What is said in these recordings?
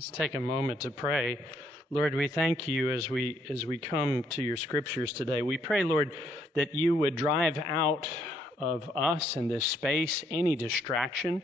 Let's take a moment to pray. Lord, we thank you as we as we come to your scriptures today. We pray, Lord, that you would drive out of us in this space any distraction,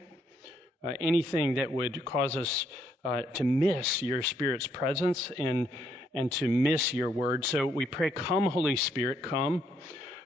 uh, anything that would cause us uh, to miss your Spirit's presence and and to miss your word. So we pray, come, Holy Spirit, come.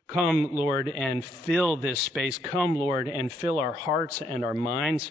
Come, Lord, and fill this space. Come, Lord, and fill our hearts and our minds.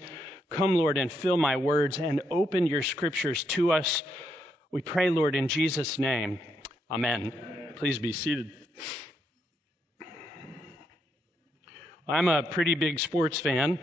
Come, Lord, and fill my words and open your scriptures to us. We pray, Lord, in Jesus' name. Amen. Please be seated. I'm a pretty big sports fan,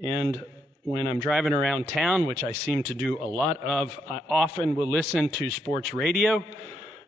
and when I'm driving around town, which I seem to do a lot of, I often will listen to sports radio.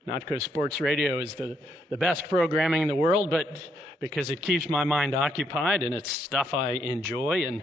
Not because sports radio is the, the best programming in the world, but because it keeps my mind occupied and it's stuff I enjoy. And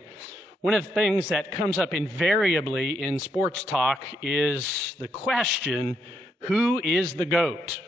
one of the things that comes up invariably in sports talk is the question who is the GOAT?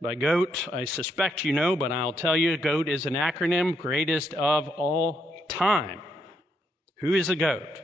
By GOAT, I suspect you know, but I'll tell you GOAT is an acronym, greatest of all time. Who is a GOAT?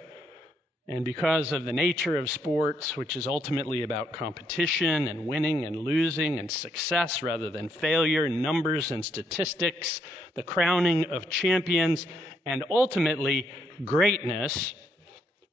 And because of the nature of sports, which is ultimately about competition and winning and losing and success rather than failure, numbers and statistics, the crowning of champions, and ultimately greatness,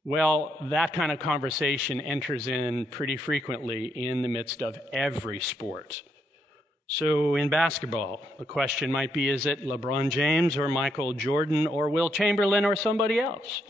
well, that kind of conversation enters in pretty frequently in the midst of every sport. So in basketball, the question might be is it LeBron James or Michael Jordan or Wilt Chamberlain or somebody else?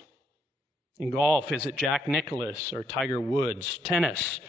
In golf, is it Jack Nicklaus or Tiger Woods? Tennis,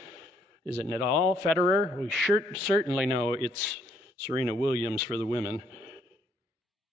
is it Nadal, Federer? We sure, certainly know it's Serena Williams for the women.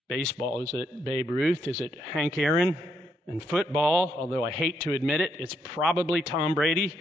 Baseball, is it Babe Ruth? Is it Hank Aaron? And football, although I hate to admit it, it's probably Tom Brady.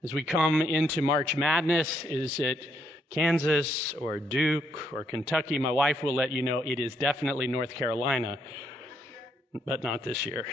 As we come into March Madness, is it Kansas or Duke or Kentucky? My wife will let you know it is definitely North Carolina, but not this year.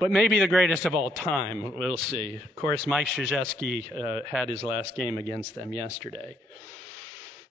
but maybe the greatest of all time. We'll see. Of course, Mike Krzyzewski uh, had his last game against them yesterday.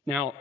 Now,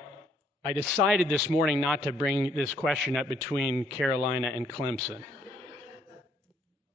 I decided this morning not to bring this question up between Carolina and Clemson.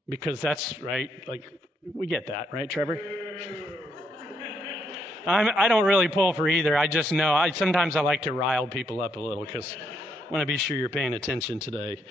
Because that's, right, like, we get that, right, Trevor? I'm, I do not really pull for either. I just know. I, sometimes I like to rile people up a little because I want to be sure you're paying attention today.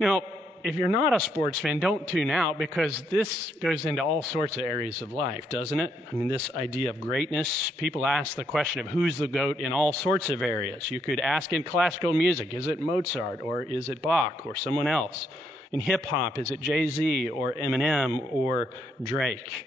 Now, if you're not a sports fan, don't tune out because this goes into all sorts of areas of life, doesn't it? I mean, this idea of greatness, people ask the question of who's the GOAT in all sorts of areas. You could ask in classical music, is it Mozart or is it Bach or someone else? In hip hop, is it Jay Z or Eminem or Drake?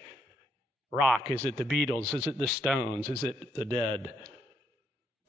Rock, is it the Beatles? Is it the Stones? Is it the Dead?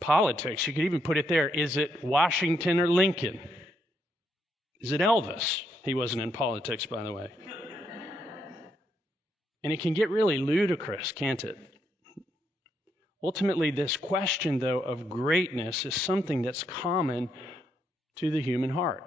Politics, you could even put it there. Is it Washington or Lincoln? Is it Elvis? He wasn't in politics, by the way. and it can get really ludicrous, can't it? Ultimately, this question, though, of greatness is something that's common to the human heart.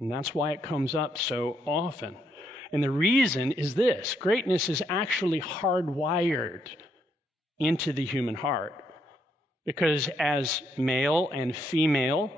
And that's why it comes up so often. And the reason is this greatness is actually hardwired into the human heart. Because as male and female,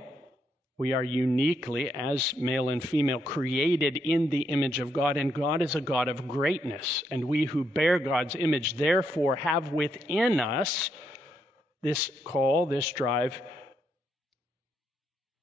we are uniquely, as male and female, created in the image of God, and God is a God of greatness. And we who bear God's image, therefore, have within us this call, this drive,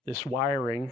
this wiring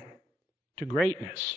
to greatness.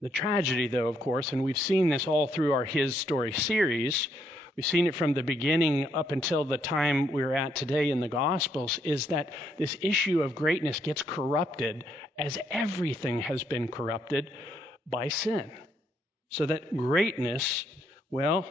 The tragedy, though, of course, and we've seen this all through our His Story series, We've seen it from the beginning up until the time we're at today in the Gospels, is that this issue of greatness gets corrupted as everything has been corrupted by sin. So that greatness, well,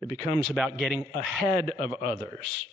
it becomes about getting ahead of others,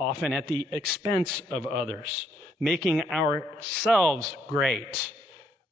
often at the expense of others, making ourselves great,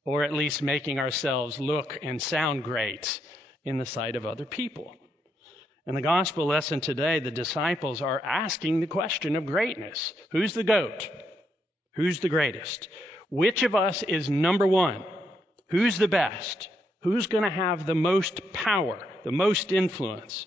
or at least making ourselves look and sound great in the sight of other people. In the gospel lesson today, the disciples are asking the question of greatness Who's the goat? Who's the greatest? Which of us is number one? Who's the best? Who's going to have the most power, the most influence?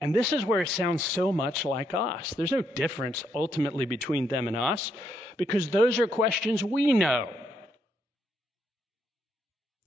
And this is where it sounds so much like us. There's no difference ultimately between them and us because those are questions we know.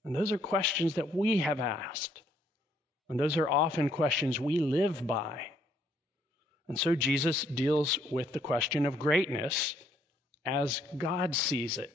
And those are questions that we have asked. And those are often questions we live by. And so Jesus deals with the question of greatness as God sees it.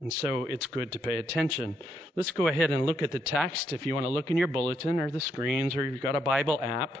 And so it's good to pay attention. Let's go ahead and look at the text. If you want to look in your bulletin or the screens or you've got a Bible app,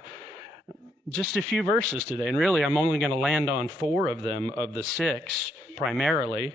just a few verses today. And really, I'm only going to land on four of them of the six primarily,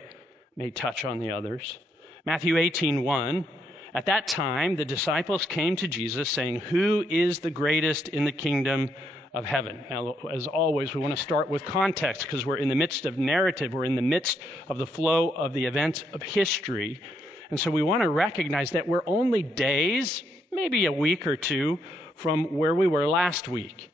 may touch on the others. Matthew 18:1 At that time the disciples came to Jesus saying, "Who is the greatest in the kingdom of heaven. Now, as always, we want to start with context because we're in the midst of narrative, we're in the midst of the flow of the events of history. And so we want to recognize that we're only days, maybe a week or two, from where we were last week.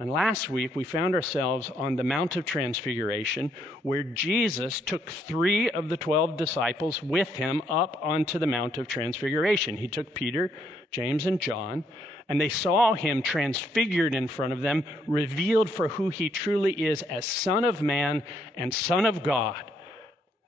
And last week we found ourselves on the Mount of Transfiguration where Jesus took three of the twelve disciples with him up onto the Mount of Transfiguration. He took Peter, James, and John, and they saw him transfigured in front of them, revealed for who he truly is as Son of Man and Son of God.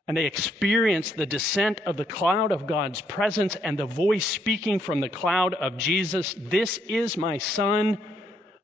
And they experienced the descent of the cloud of God's presence and the voice speaking from the cloud of Jesus This is my Son,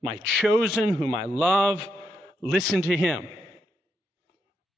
my chosen, whom I love. Listen to him.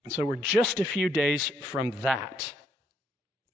And so we're just a few days from that.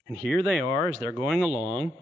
And here they are as they're going along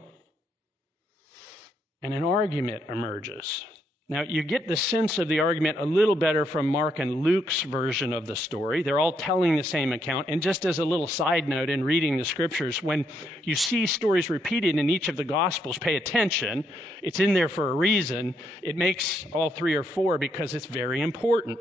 and an argument emerges. Now, you get the sense of the argument a little better from Mark and Luke's version of the story. They're all telling the same account. And just as a little side note in reading the scriptures, when you see stories repeated in each of the gospels, pay attention. It's in there for a reason. It makes all three or four because it's very important.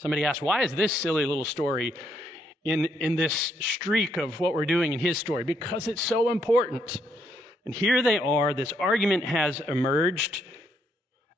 Somebody asked, why is this silly little story in, in this streak of what we're doing in his story? Because it's so important. And here they are, this argument has emerged.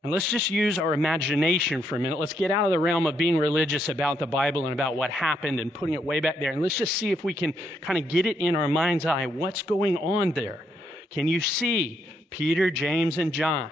And let's just use our imagination for a minute. Let's get out of the realm of being religious about the Bible and about what happened and putting it way back there. And let's just see if we can kind of get it in our mind's eye. What's going on there? Can you see Peter, James, and John?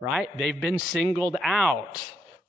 Right? They've been singled out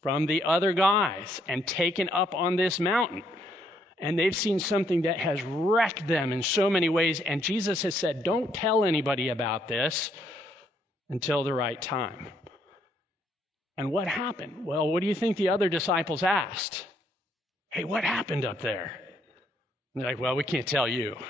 from the other guys and taken up on this mountain and they've seen something that has wrecked them in so many ways. And Jesus has said, Don't tell anybody about this until the right time. And what happened? Well, what do you think the other disciples asked? Hey, what happened up there? And they're like, Well, we can't tell you.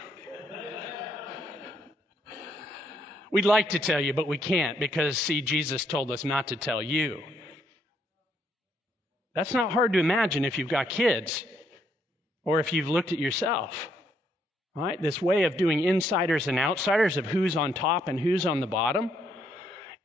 We'd like to tell you, but we can't because, see, Jesus told us not to tell you. That's not hard to imagine if you've got kids or if you've looked at yourself. Right? This way of doing insiders and outsiders of who's on top and who's on the bottom.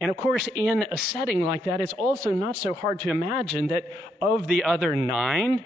And of course, in a setting like that, it's also not so hard to imagine that of the other nine,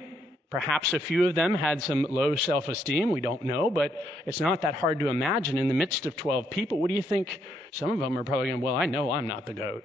perhaps a few of them had some low self esteem. We don't know, but it's not that hard to imagine in the midst of 12 people. What do you think? Some of them are probably going, Well, I know I'm not the goat.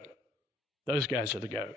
Those guys are the goat.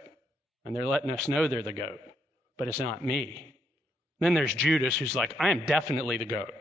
And they're letting us know they're the goat, but it's not me. Then there's Judas, who's like, I am definitely the goat.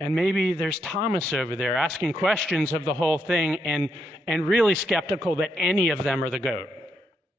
And maybe there's Thomas over there asking questions of the whole thing and, and really skeptical that any of them are the goat.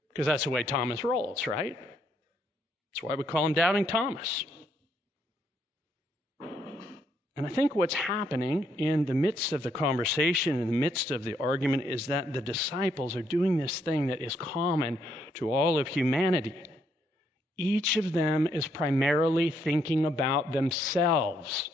Because that's the way Thomas rolls, right? That's why we call him Doubting Thomas. And I think what's happening in the midst of the conversation, in the midst of the argument, is that the disciples are doing this thing that is common to all of humanity. Each of them is primarily thinking about themselves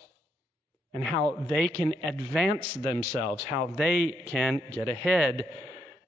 and how they can advance themselves, how they can get ahead,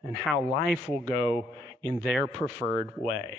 and how life will go in their preferred way.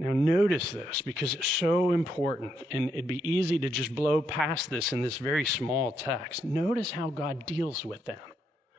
Now, notice this because it's so important, and it'd be easy to just blow past this in this very small text. Notice how God deals with them.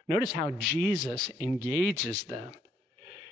Notice how Jesus engages them.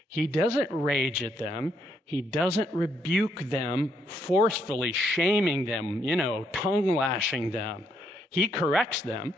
He doesn't rage at them. He doesn't rebuke them forcefully, shaming them, you know, tongue lashing them. He corrects them.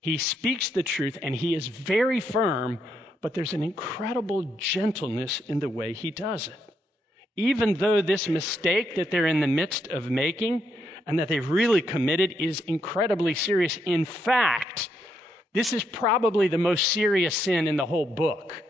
He speaks the truth and he is very firm, but there's an incredible gentleness in the way he does it. Even though this mistake that they're in the midst of making and that they've really committed is incredibly serious, in fact, this is probably the most serious sin in the whole book.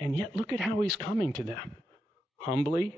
And yet, look at how he's coming to them. humbly,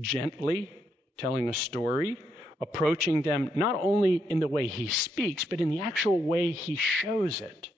gently, telling a story, approaching them not only in the way he speaks, but in the actual way he shows it,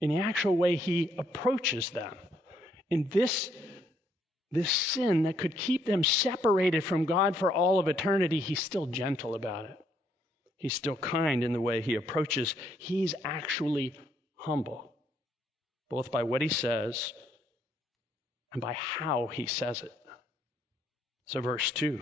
in the actual way he approaches them. In this, this sin that could keep them separated from God for all of eternity, he's still gentle about it. He's still kind in the way he approaches. He's actually humble, both by what he says and by how he says it. So, verse 2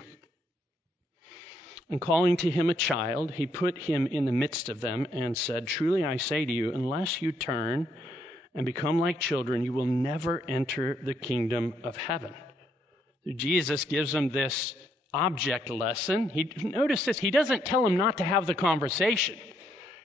And calling to him a child, he put him in the midst of them and said, Truly I say to you, unless you turn and become like children, you will never enter the kingdom of heaven. Jesus gives them this object lesson. He, notice this, he doesn't tell them not to have the conversation.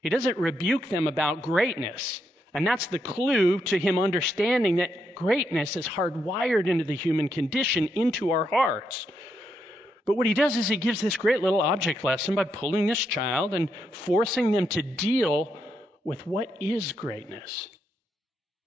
He doesn't rebuke them about greatness. And that's the clue to him understanding that greatness is hardwired into the human condition, into our hearts. But what he does is he gives this great little object lesson by pulling this child and forcing them to deal with what is greatness.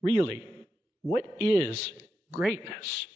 Really, what is greatness?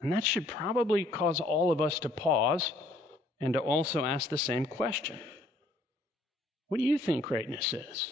And that should probably cause all of us to pause and to also ask the same question What do you think greatness is?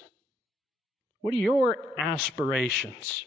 What are your aspirations?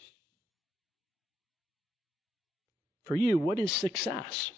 For you, what is success?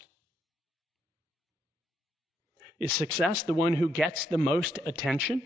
Is success the one who gets the most attention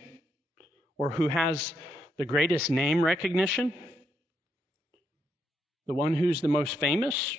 or who has the greatest name recognition? The one who's the most famous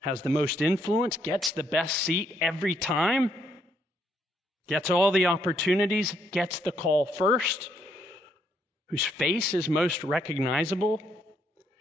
has the most influence, gets the best seat every time, gets all the opportunities, gets the call first, whose face is most recognizable?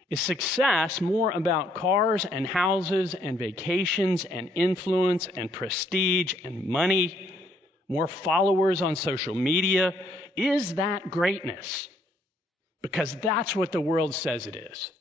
Is success more about cars and houses and vacations and influence and prestige and money, more followers on social media? Is that greatness? Because that's what the world says it is.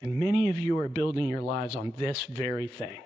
And many of you are building your lives on this very thing.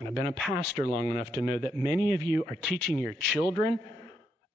And I've been a pastor long enough to know that many of you are teaching your children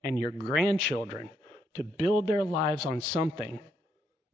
and your grandchildren to build their lives on something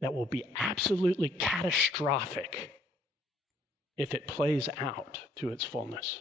that will be absolutely catastrophic if it plays out to its fullness.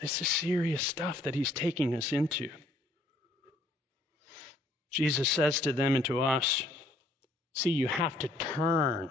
This is serious stuff that he's taking us into. Jesus says to them and to us, See, you have to turn.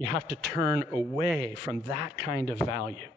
You have to turn away from that kind of value.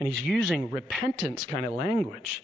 And he's using repentance kind of language.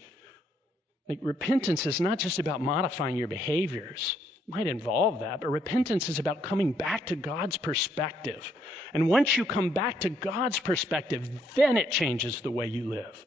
Like, repentance is not just about modifying your behaviors, it might involve that, but repentance is about coming back to God's perspective. And once you come back to God's perspective, then it changes the way you live.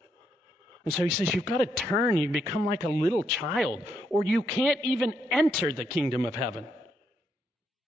And so he says, You've got to turn. You become like a little child, or you can't even enter the kingdom of heaven.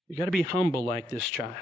You've got to be humble like this child,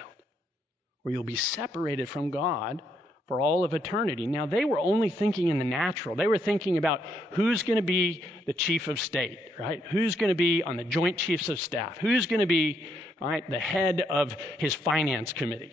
or you'll be separated from God for all of eternity. Now, they were only thinking in the natural. They were thinking about who's going to be the chief of state, right? Who's going to be on the joint chiefs of staff? Who's going to be, right, the head of his finance committee?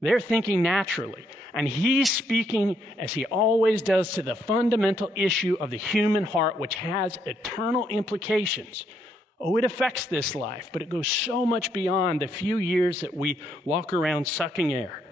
They're thinking naturally. And he's speaking, as he always does, to the fundamental issue of the human heart, which has eternal implications. Oh, it affects this life, but it goes so much beyond the few years that we walk around sucking air.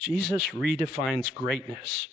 Jesus redefines greatness.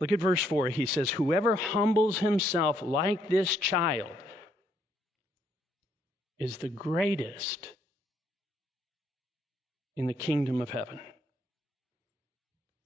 Look at verse 4. He says, Whoever humbles himself like this child is the greatest in the kingdom of heaven.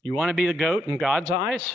You want to be the goat in God's eyes?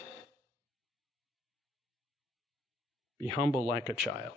Be humble like a child.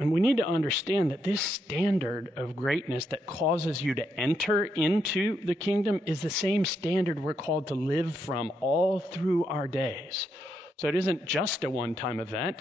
And we need to understand that this standard of greatness that causes you to enter into the kingdom is the same standard we're called to live from all through our days. So it isn't just a one time event.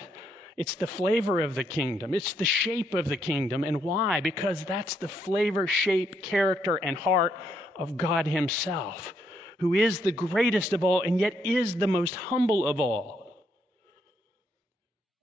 It's the flavor of the kingdom. It's the shape of the kingdom. And why? Because that's the flavor, shape, character, and heart of God Himself, who is the greatest of all and yet is the most humble of all.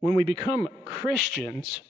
When we become Christians,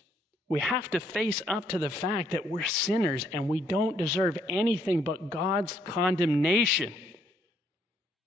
we have to face up to the fact that we're sinners and we don't deserve anything but God's condemnation.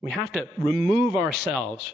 We have to remove ourselves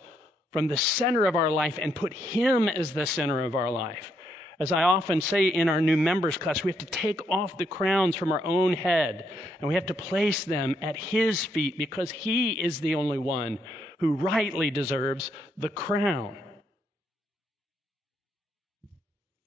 from the center of our life and put Him as the center of our life. As I often say in our new members class, we have to take off the crowns from our own head and we have to place them at His feet because He is the only one who rightly deserves the crown.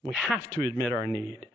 We have to admit our need.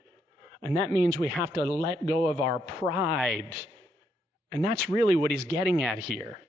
And that means we have to let go of our pride. And that's really what he's getting at here.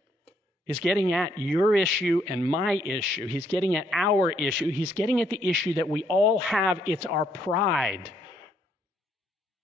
He's getting at your issue and my issue. He's getting at our issue. He's getting at the issue that we all have. It's our pride.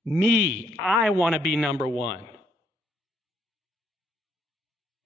Me, I want to be number one.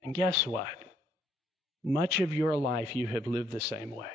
And guess what? Much of your life you have lived the same way.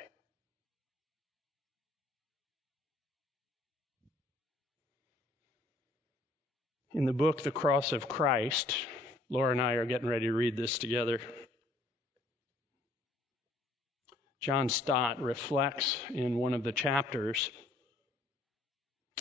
In the book, The Cross of Christ, Laura and I are getting ready to read this together. John Stott reflects in one of the chapters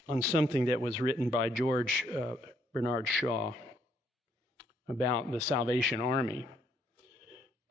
on something that was written by George uh, Bernard Shaw about the Salvation Army.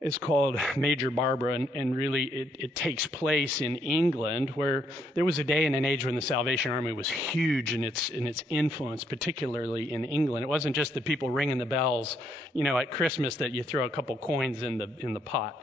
It's called Major Barbara, and, and really it, it, takes place in England, where there was a day and an age when the Salvation Army was huge in its in its influence, particularly in England. It wasn't just the people ringing the bells, you know, at Christmas that you throw a couple coins in the in the pot.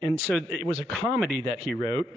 And so it was a comedy that he wrote,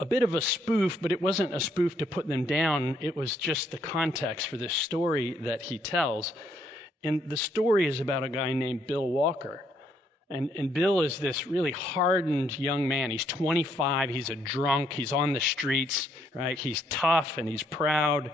a bit of a spoof, but it wasn't a spoof to put them down. It was just the context for this story that he tells. And the story is about a guy named Bill Walker. And, and Bill is this really hardened young man. He's 25. He's a drunk. He's on the streets, right? He's tough and he's proud.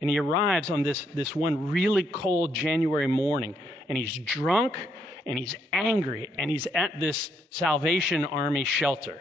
And he arrives on this, this one really cold January morning. And he's drunk and he's angry. And he's at this Salvation Army shelter.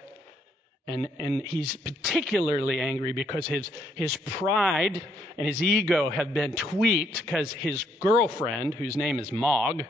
And, and he's particularly angry because his, his pride and his ego have been tweaked because his girlfriend, whose name is Mog,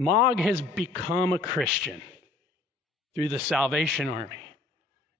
Mog has become a Christian through the Salvation Army.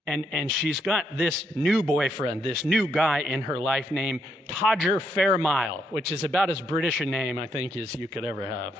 And, and she's got this new boyfriend, this new guy in her life named Todger Fairmile, which is about as British a name, I think, as you could ever have.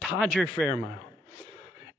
Todger Fairmile.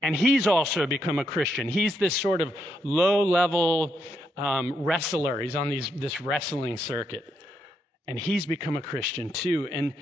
And he's also become a Christian. He's this sort of low level um, wrestler. He's on these, this wrestling circuit. And he's become a Christian too. And,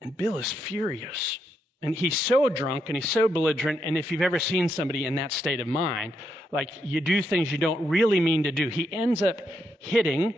and Bill is furious and he's so drunk and he's so belligerent. And if you've ever seen somebody in that state of mind, like you do things you don't really mean to do, he ends up hitting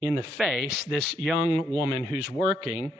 in the face this young woman who's working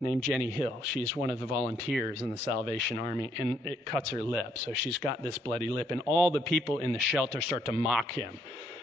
named Jenny Hill. She's one of the volunteers in the Salvation Army, and it cuts her lip. So she's got this bloody lip. And all the people in the shelter start to mock him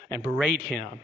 and berate him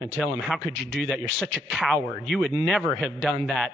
and tell him, How could you do that? You're such a coward. You would never have done that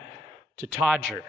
to Todger.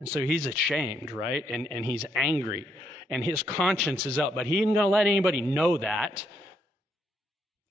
And so he's ashamed, right? And, and he's angry. And his conscience is up, but he isn't going to let anybody know that.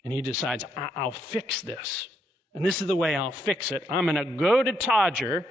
And he decides, I- will fix this. And this is the way I'll fix it. I'm going to go to Todger,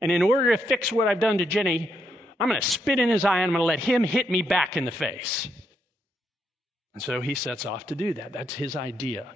and in order to fix what I've done to Jenny, I'm going to spit in his eye and I'm going to let him hit me back in the face. And so he sets off to do that. That's his idea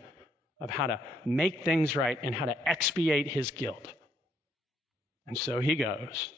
of how to make things right and how to expiate his guilt. And so he goes.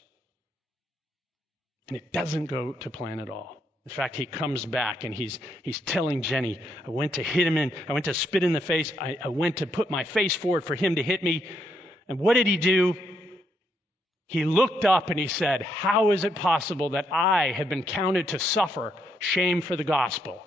And it doesn't go to plan at all. In fact, he comes back and he's, he's telling Jenny, I went to hit him in, I went to spit in the face, I, I went to put my face forward for him to hit me. And what did he do? He looked up and he said, How is it possible that I have been counted to suffer shame for the gospel?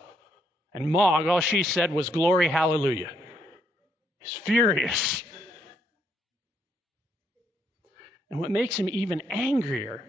And Mog, all she said was, Glory, hallelujah. He's furious. And what makes him even angrier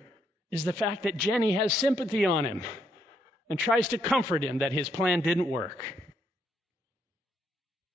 is the fact that Jenny has sympathy on him and tries to comfort him that his plan didn't work.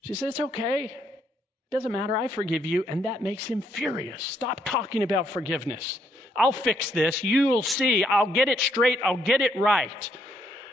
She says, It's okay. It doesn't matter. I forgive you. And that makes him furious. Stop talking about forgiveness. I'll fix this. You'll see. I'll get it straight. I'll get it right.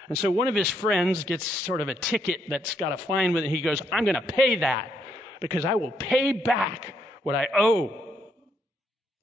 And so one of his friends gets sort of a ticket that's got a fine with it. He goes, I'm going to pay that because I will pay back what I owe.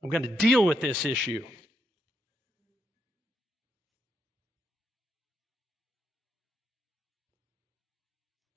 I'm going to deal with this issue.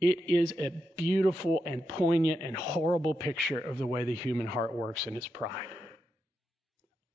It is a beautiful and poignant and horrible picture of the way the human heart works in its pride.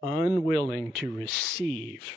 Unwilling to receive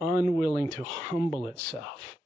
unwilling to humble itself,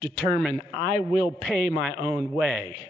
determined, I will pay my own way,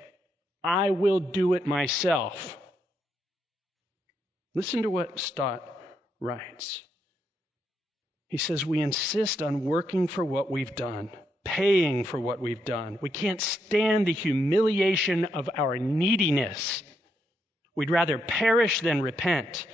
I will do it myself. Listen to what Stott writes. He says, We insist on working for what we've done, paying for what we've done. We can't stand the humiliation of our neediness. We'd rather perish than repent,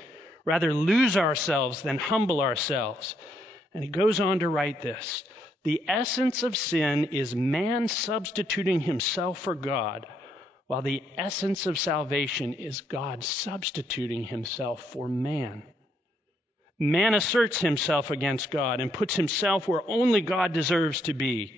rather lose ourselves than humble ourselves. And he goes on to write this The essence of sin is man substituting himself for God, while the essence of salvation is God substituting himself for man. Man asserts himself against God and puts himself where only God deserves to be.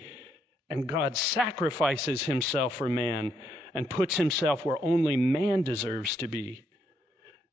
And God sacrifices himself for man and puts himself where only man deserves to be.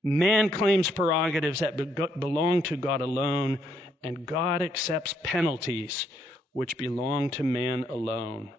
Man claims prerogatives that belong to God alone, and God accepts penalties which belong to man alone.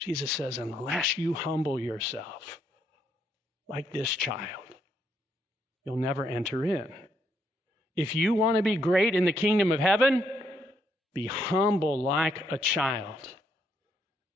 Jesus says, unless you humble yourself like this child, you'll never enter in. If you want to be great in the kingdom of heaven, be humble like a child.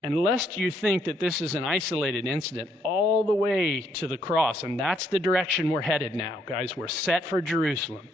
And lest you think that this is an isolated incident, all the way to the cross, and that's the direction we're headed now, guys. We're set for Jerusalem.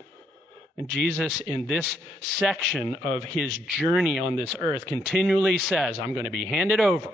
And Jesus, in this section of his journey on this earth, continually says, I'm going to be handed over.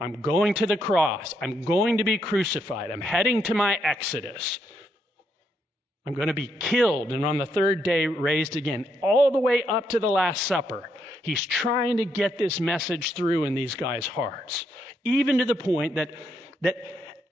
I'm going to the cross. I'm going to be crucified. I'm heading to my exodus. I'm going to be killed and on the third day raised again, all the way up to the Last Supper. He's trying to get this message through in these guys' hearts, even to the point that, that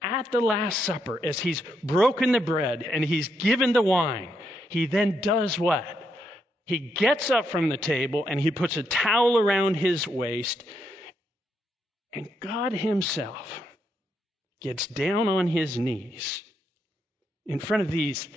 at the Last Supper, as he's broken the bread and he's given the wine, he then does what? He gets up from the table and he puts a towel around his waist, and God Himself gets down on his knees in front of these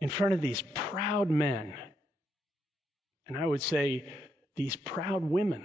in front of these proud men, and I would say these proud women,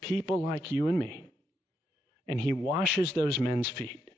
people like you and me, and he washes those men's feet.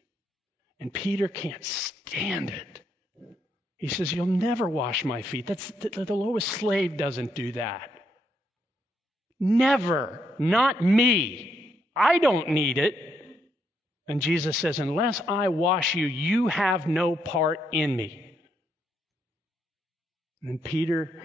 And Peter can't stand it. He says, You'll never wash my feet. That's the, the lowest slave doesn't do that. Never. Not me. I don't need it. And Jesus says, Unless I wash you, you have no part in me. And Peter,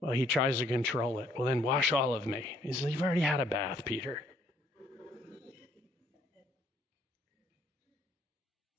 well, he tries to control it. Well, then wash all of me. He says, You've already had a bath, Peter.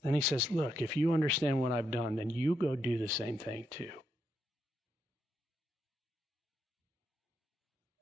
Then he says, Look, if you understand what I've done, then you go do the same thing too.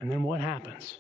And then what happens?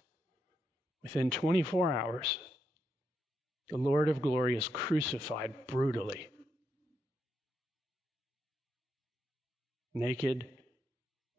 Within 24 hours, the Lord of glory is crucified brutally. Naked,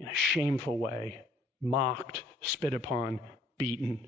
in a shameful way, mocked, spit upon, beaten,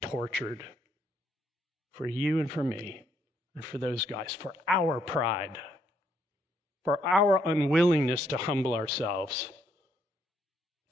tortured. For you and for me, and for those guys, for our pride, for our unwillingness to humble ourselves,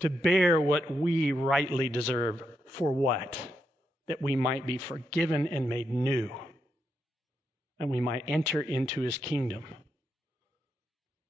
to bear what we rightly deserve. For what? That we might be forgiven and made new, and we might enter into his kingdom.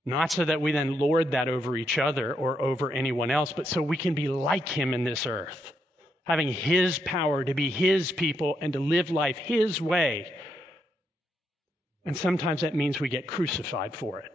Not so that we then lord that over each other or over anyone else, but so we can be like him in this earth, having his power to be his people and to live life his way. And sometimes that means we get crucified for it.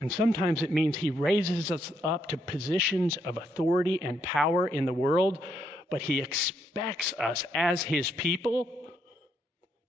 And sometimes it means he raises us up to positions of authority and power in the world, but he expects us as his people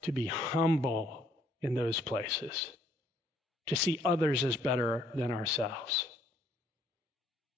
to be humble in those places to see others as better than ourselves.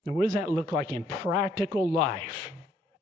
Now, what does that look like in practical life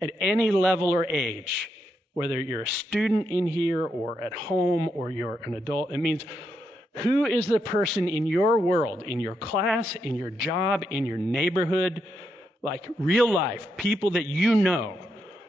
at any level or age? Whether you're a student in here or at home or you're an adult, it means who is the person in your world, in your class, in your job, in your neighborhood, like real life, people that you know,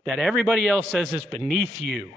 that everybody else says is beneath you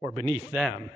or beneath them?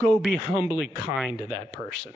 Go be humbly kind to that person.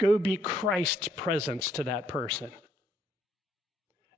Go be Christ's presence to that person.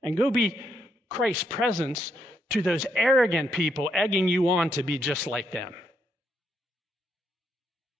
And go be Christ's presence to those arrogant people egging you on to be just like them.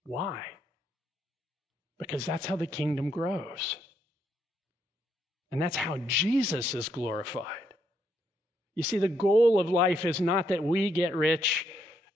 Why? Because that's how the kingdom grows. And that's how Jesus is glorified. You see, the goal of life is not that we get rich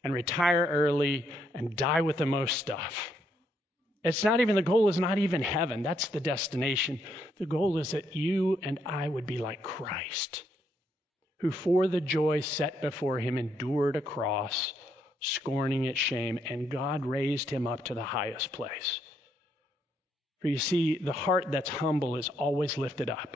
and retire early and die with the most stuff. It's not even, the goal is not even heaven. That's the destination. The goal is that you and I would be like Christ, who for the joy set before him endured a cross, scorning its shame, and God raised him up to the highest place. For you see, the heart that's humble is always lifted up.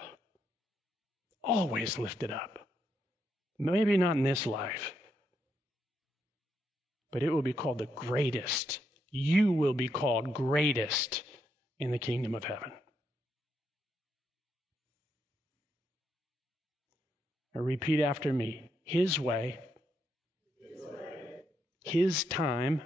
Always lifted up. Maybe not in this life, but it will be called the greatest. You will be called greatest in the kingdom of heaven. Now repeat after me His way, His, way. His, time,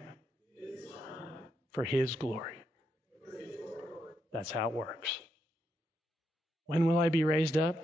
His time, for His glory. That's how it works. When will I be raised up?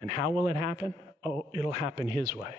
And how will it happen? Oh, it'll happen His way,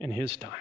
in His time.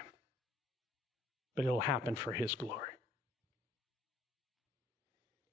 But it'll happen for His glory.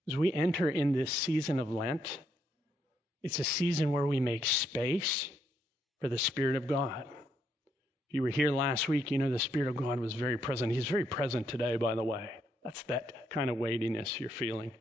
As we enter in this season of Lent, it's a season where we make space for the Spirit of God. If you were here last week, you know the Spirit of God was very present. He's very present today, by the way. That's that kind of weightiness you're feeling.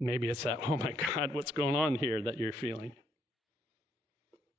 Maybe it's that, oh my God, what's going on here that you're feeling.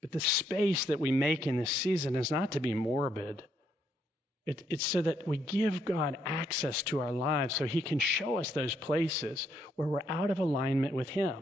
But the space that we make in this season is not to be morbid. It, it's so that we give God access to our lives so He can show us those places where we're out of alignment with Him.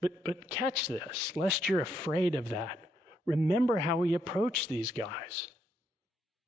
But, but catch this, lest you're afraid of that. Remember how He approached these guys.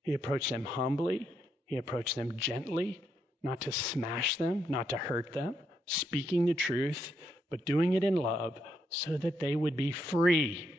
He approached them humbly, He approached them gently, not to smash them, not to hurt them, speaking the truth, but doing it in love so that they would be free.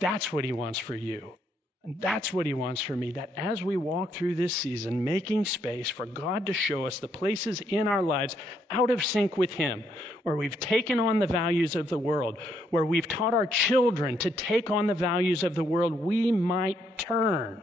That's what He wants for you. And that's what he wants for me that as we walk through this season, making space for God to show us the places in our lives out of sync with him, where we've taken on the values of the world, where we've taught our children to take on the values of the world, we might turn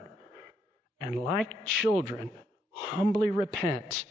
and, like children, humbly repent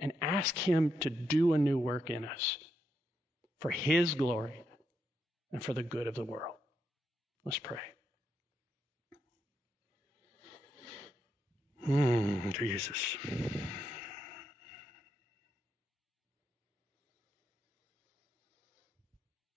and ask him to do a new work in us for his glory and for the good of the world. Let's pray. Hmm, Jesus.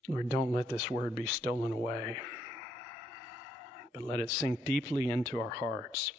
Lord, don't let this word be stolen away, but let it sink deeply into our hearts.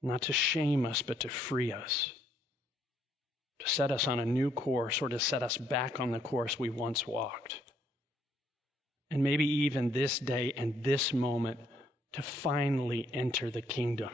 Not to shame us, but to free us, to set us on a new course or to set us back on the course we once walked. And maybe even this day and this moment to finally enter the kingdom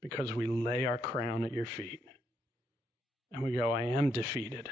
because we lay our crown at your feet and we go, I am defeated.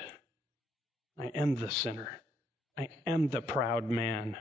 I am the sinner. I am the proud man.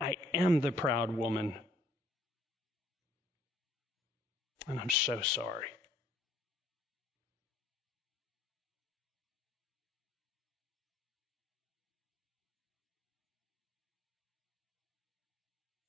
I am the proud woman. And I'm so sorry.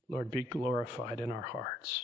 Lord, be glorified in our hearts.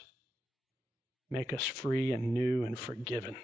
Make us free and new and forgiven,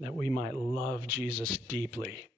that we might love Jesus deeply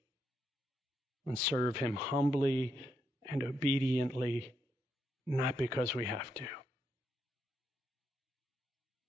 and serve him humbly and obediently, not because we have to,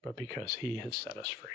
but because he has set us free.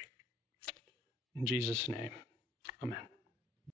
In Jesus' name, amen.